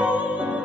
Oh.